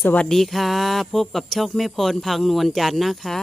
สวัสดีค่ะ พบกับช่องแม่พรพังนวลจันทร์นะคะ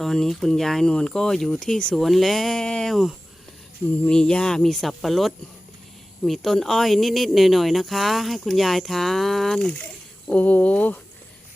ตอนนี้คุณยายนวลก็อยู่ที่สวนแล้ว มีหญ้ามีสับปะรด มีต้นอ้อยนิดๆหน่อยๆนะคะ ให้คุณยายทาน โอ้โห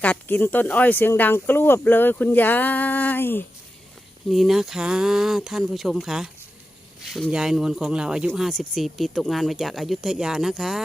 กัดกินต้นอ้อยเสียงดังกรวบเลยคุณยาย นี่นะคะ ท่านผู้ชมคะคุณยายนวลของเราอายุ 54 ปีตกงานมาจากอายุทยานะคะ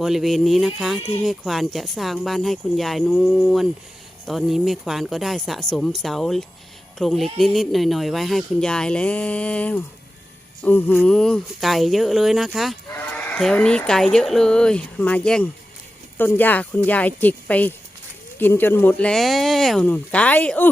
บริเวณนี้นะคะ ที่แม่ควานจะสร้างบ้านให้คุณยายนวลตอนนี้แม่ควานก็ได้สะสมเสาโครงเหล็กนิดๆหน่อยๆไว้ให้คุณยายแล้วอือหือไก่เยอะเลยนะคะ แถวนี้ไก่เยอะเลย มาแย่งต้นหญ้าคุณยายจิกไปกินจนหมดแล้วนุ่นไก่อู้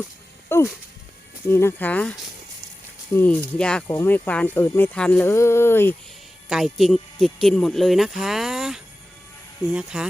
อู้นี่นะคะ นี่ยาของแม่ควานเกิดไม่ทันเลย ไก่จริงจิกกินหมดเลยนะคะ นี่นะคะ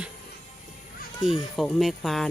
ที่ของแม่ควาน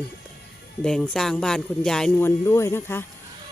แบ่งสร้างบ้านคุณยายนวลด้วยนะคะ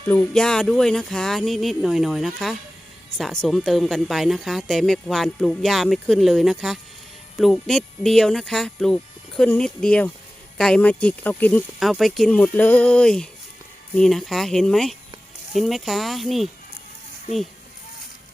ปลูกหญ้าด้วยนะคะ นิดๆหน่อยๆนะคะ สะสมเติมกันไปนะคะ แต่แม่ควานปลูกหญ้าไม่ขึ้นเลยนะคะ ปลูกนิดเดียวนะคะ ปลูกขึ้นนิดเดียว ไก่มาจิกเอากินเอาไปกินหมดเลย นี่นะคะเห็นไหมเห็นไหมคะ นี่นี่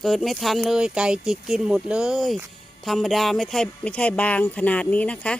เกิดไม่ทันเลย ไก่จิกกินหมดเลย ธรรมดาไม่ใช่ไม่ใช่บางขนาดนี้นะคะ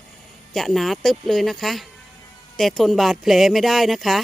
จะหนาตึบเลยนะคะ แต่ทนบาดแผลไม่ได้นะคะ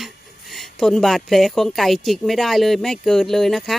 ทนบาดแผลของไก่จิกไม่ได้เลยไม่เกิดเลยนะคะ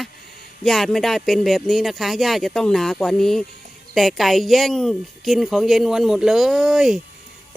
ญาติไม่ได้เป็นแบบนี้นะคะญาติจะต้องหนากว่านี้ แต่ไก่แย่งกินของยายนวลหมดเลย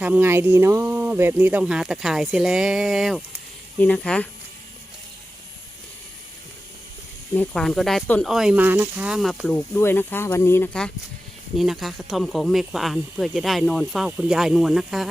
ทำไงดีเนาะแบบนี้ต้องหาตะข่ายเสียแล้ว นี่นะคะแม่ควานก็ได้ต้นอ้อยมานะคะ มาปลูกด้วยนะคะ วันนี้นะคะ นี่นะคะกระท่อมของแม่ควานเพื่อจะได้นอนเฝ้าคุณยายนวลนะคะ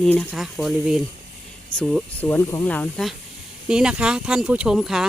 นี่นะคะบริเวณสวสวนของเรานะคะ นี่นะคะท่านผู้ชมคะ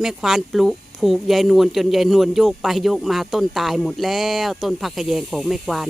แม่ควานปลูกผูกยายนวลจนยายนวลโยกไปโยกมาต้นตายหมดแล้ว ต้นผักกระแยงของแม่ควาน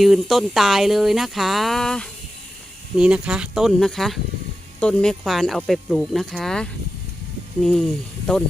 ยืนต้นตายเลยนะคะ นี่นะคะต้นนะคะ ต้นแม่ควานเอาไปปลูกนะคะ นี่ต้น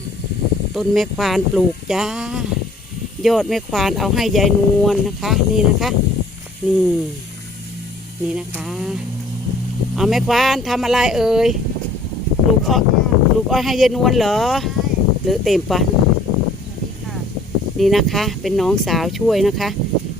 ต้นแม่ควานปลูกจ้า ยอดแม่ควานเอาให้ยายนวลนะคะ นี่นะคะ นี่ นี่นะคะ เอาแม่ควานทำอะไรเอ่ยปลูกอ้อยปลูกอ้อยให้ยายนวลเหรอ หรือเต็มปะนี่นะคะ เป็นน้องสาวช่วยนะคะ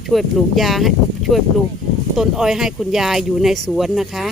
ช่วยปลูกยาให้ช่วยปลูกต้นอ้อยให้คุณยายอยู่ในสวนนะคะ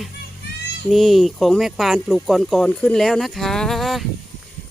นี่ของแม่ควานปลูกก่อนๆขึ้นแล้วนะคะ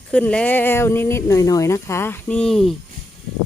ขึ้นแล้วนิดๆหน่อยๆนะคะ นี่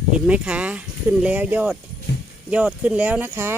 เห็นไหมคะ ขึ้นแล้วยอด ยอดขึ้นแล้วนะคะ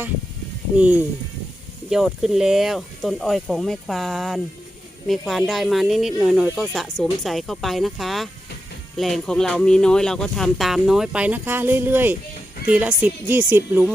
นี่ ยอดขึ้นแล้วต้นอ้อยของแม่ควานแม่ควานได้มานิดๆหน่อยๆก็สะสมใส่เข้าไปนะคะแหล่งของเรามีน้อยเราก็ทำตามน้อยไปนะคะ เรื่อยๆ ทีละสิบยี่สิบหลุม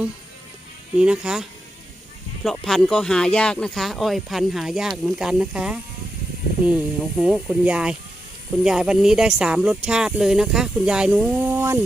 นี่นะคะ เพราะพันก็หายากนะคะ อ้อยพันหายากเหมือนกันนะคะ นี่โอ้โหคุณยาย คุณยายวันนี้ได้สามรสชาติเลยนะคะ คุณยายนวล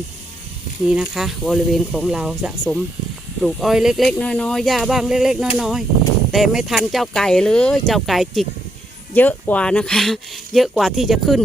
นี่นะคะบริเวณของเราสะสมปลูกอ้อยเล็ก ๆ น้อยๆหญ้าบ้างเล็ก ๆ น้อยๆแต่ไม่ทันเจ้าไก่เลยเจ้าไก่จิกเยอะกว่านะคะ เยอะกว่าที่จะขึ้น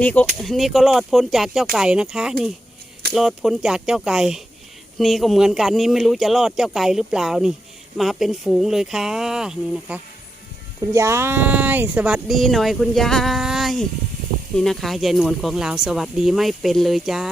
นี่ก็นี่ก็รอดพ้นจากเจ้าไก่นะคะ นี่รอดพ้นจากเจ้าไก่ นี่ก็เหมือนกันนี่ไม่รู้จะรอดเจ้าไก่หรือเปล่านี่ มาเป็นฝูงเลยค่ะ นี่นะคะ คุณยาย สวัสดีหน่อยคุณยาย นี่นะคะยายนวลของเราสวัสดีไม่เป็นเลยจ้า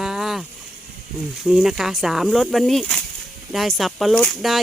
นี่นะคะสามรถวันนี้ได้สับปะรดได้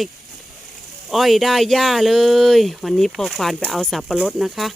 อ้อยได้หญ้าเลย วันนี้พอควานไปเอาสับปะรดนะคะ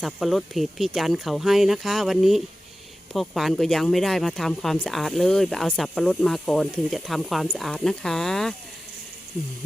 สับปะรดเพจพี่จันเขาให้นะคะ วันนี้พ่อควานก็ยังไม่ได้มาทำความสะอาดเลยไปเอาสับปะรดมาก่อนถึงจะทำความสะอาดนะคะ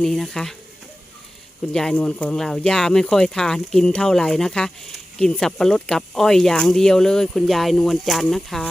นี่นะคะ คุณยายนวลของเราหญ้าไม่ค่อยทานกินเท่าไหร่นะคะ กินสับปะรดกับอ้อยอย่างเดียวเลย คุณยายนวลจันนะคะ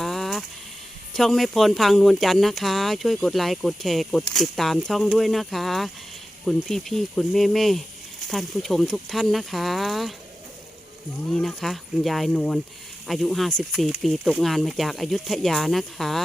ช่องแม่พรพังนวลจันทร์นะคะ ช่วยกดไลค์กดแชร์กดติดตามช่องด้วยนะคะ คุณพี่ๆคุณแม่ๆท่านผู้ชมทุกท่านนะคะ นี่นะคะ คุณยายนวลอายุ 54 ปีตกงานมาจากอายุทยานะคะ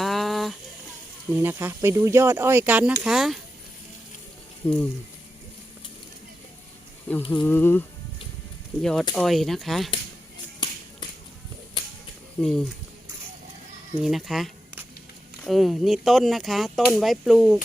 นี่นะคะ ไปดูยอดอ้อยกันนะคะอืมอือหือยอดอ้อยนะคะ นี่ นี่นะคะ เออ นี่ต้นนะคะ ต้นไว้ปลูก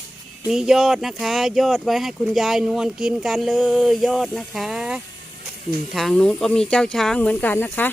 นี่ยอดนะคะ ยอดไว้ให้คุณยายนวลกินกันเลย ยอดนะคะทางนู้นก็มีเจ้าช้างเหมือนกันนะคะ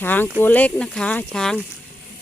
ช้างตัวเล็กนะคะ ช้าง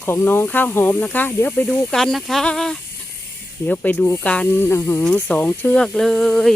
ของน้องข้าวหอมนะคะ เดี๋ยวไปดูกันนะคะ เดี๋ยวไปดูกันอสองเชือกเลย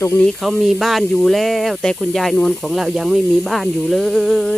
ตรงนี้เขามีบ้านอยู่แล้ว แต่คุณยายนวลของเรายังไม่มีบ้านอยู่เล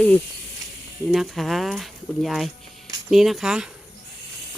ย นี่นะคะ คุณยายนี่นะคะ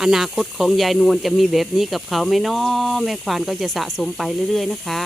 อนาคตของยายนวลจะมีแบบนี้กับเขาไหมเนาะแม่ควานก็จะสะสมไปเรื่อย ๆ นะคะ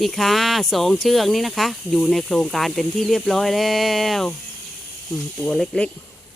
นี่ค่ะสองเชือกนี่นะคะ อยู่ในโครงการเป็นที่เรียบร้อยแล้วตัวเล็ก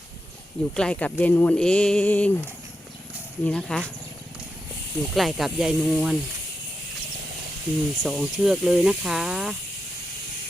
ๆ อยู่ใกล้กับยายนวลเอง นี่นะคะ อยู่ใกล้กับยายนวลนี่สองเชือกเลยนะคะ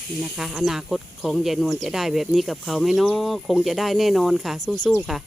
นี่นะคะ อนาคตของยายนวลจะได้แบบนี้กับเขาไหมเนาะคงจะได้แน่นอนค่ะ สู้ๆค่ะ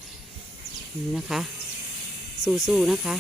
นี่นะคะ สู้ๆนะคะ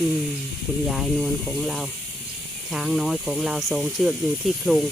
อืมคุณยายนวลของเรา ช้างน้อยของเราสองเชือกอยู่ที่โครง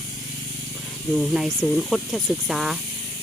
อยู่ในศูนย์คดศึกษา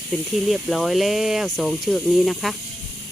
เป็นที่เรียบร้อยแล้วสองเชือกนี้นะคะ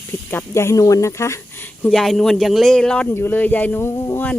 ผิดกับยายนวลนะคะ ยายนวลยังเล่ร่อนอยู่เลยยายนวล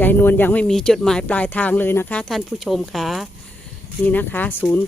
ยายนวลยังไม่มีจดหมายปลายทางเลยนะคะ ท่านผู้ชมคะนี่นะคะ ศูนย์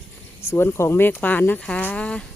สวนของแม่ควานนะคะ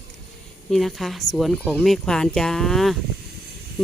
นี่นะคะ สวนของแม่ควานจ้า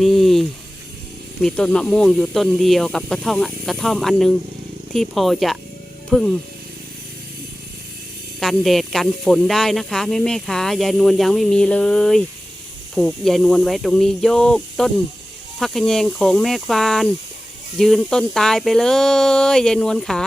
นี่ มีต้นมะม่วงอยู่ต้นเดียวกับกระท่อมกระท่อมอันหนึง ที่พอจะพึ่ง กันแดดกันฝนได้นะคะแม่แม่คะยายนวลยังไม่มีเลย ผูกยายนวลไว้ตรงนี้โยกต้นพักแยงของแม่ควาน ยืนต้นตายไปเลยยายนวลขา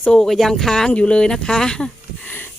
โซก็ยังค้างอยู่เลยนะคะ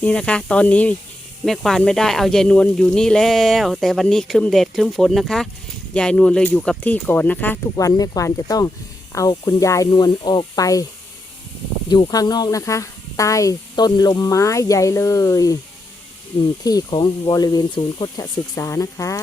นี่นะคะ ตอนนี้ แม่ควานไม่ได้เอายายนวลอยู่นี่แล้ว แต่วันนี้คลึ้มแดดคลึ้มฝนนะคะ ยายนวลเลยอยู่กับที่ก่อนนะคะ ทุกวันแม่ควานจะต้องเอาคุณยายนวลออกไป อยู่ข้างนอกนะคะ ใต้ต้นลมไม้ใหญ่เลยที่ของบริเวณศูนย์คดศึกษานะคะ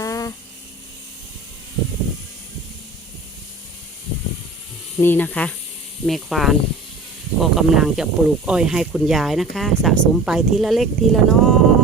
นี่นะคะแม่ควานก็กำลังจะปลูกอ้อยให้คุณยายนะคะ สะสมไปทีละเล็กทีละน้อย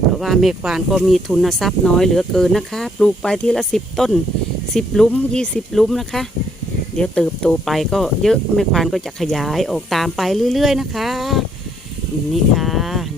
เพราะว่าแม่ควานก็มีทุนทรัพย์น้อยเหลือเกินนะคะ ปลูกไปทีละสิบต้นสิบลุ้มยี่สิบลุ้มนะคะ เดี๋ยวเติบโตไปก็เยอะแม่ควานก็จะขยายออกตามไปเรื่อย ๆ นะคะนี่ค่ะ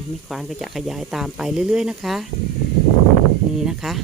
แม่ควานก็จะขยายตามไปเรื่อย ๆ นะคะ นี่นะคะ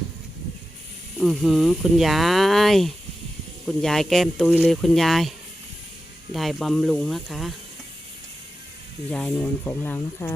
อือหือคุณยาย คุณยายแก้มตุยเลยคุณยาย ได้บำรุงนะคะ ยายนวลของเรานะคะ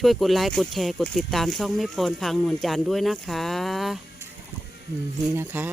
ช่วยกดไลค์กดแชร์กดติดตามช่องแม่พรพังนวลจันทร์ด้วยนะคะนี่นะคะ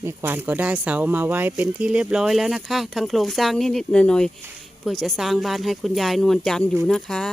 แม่ขวานก็ได้เสามาไว้เป็นที่เรียบร้อยแล้วนะคะทั้งโครงสร้างนิดๆหน่อยๆเพื่อจะสร้างบ้านให้คุณยายนวลจันทร์อยู่นะคะ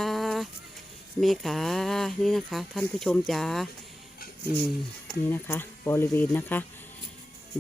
แม่ขานี่นะคะ ท่านผู้ชมจ๋าอืมนี่นะคะ บริเวณนะคะ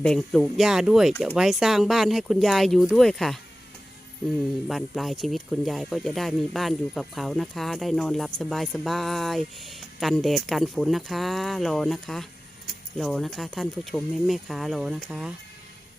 แบ่งปลูกหญ้าด้วยจะไว้สร้างบ้านให้คุณยายอยู่ด้วยค่ะ บานปลายชีวิตคุณยายก็จะได้มีบ้านอยู่กับเขานะคะ ได้นอนหลับสบายสบายๆกันแดดกันฝนนะคะ รอนะคะรอนะคะ ท่านผู้ชมแม่แม่ขารอนะคะ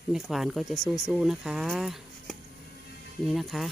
แม่ขวานก็จะสู้ๆนะคะ นี่นะคะ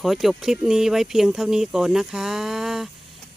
ขอจบคลิปนี้ไว้เพียงเท่านี้ก่อนนะคะ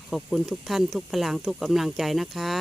ขอบคุณทุกท่านทุกพลังทุกกำลังใจนะคะ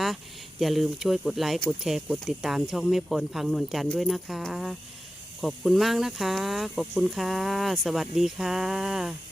อย่าลืมช่วยกดไลค์กดแชร์กดติดตามช่องแม่พรพังนวลจันทร์ด้วยนะคะ ขอบคุณมากนะคะ ขอบคุณค่ะ สวัสดีค่ะ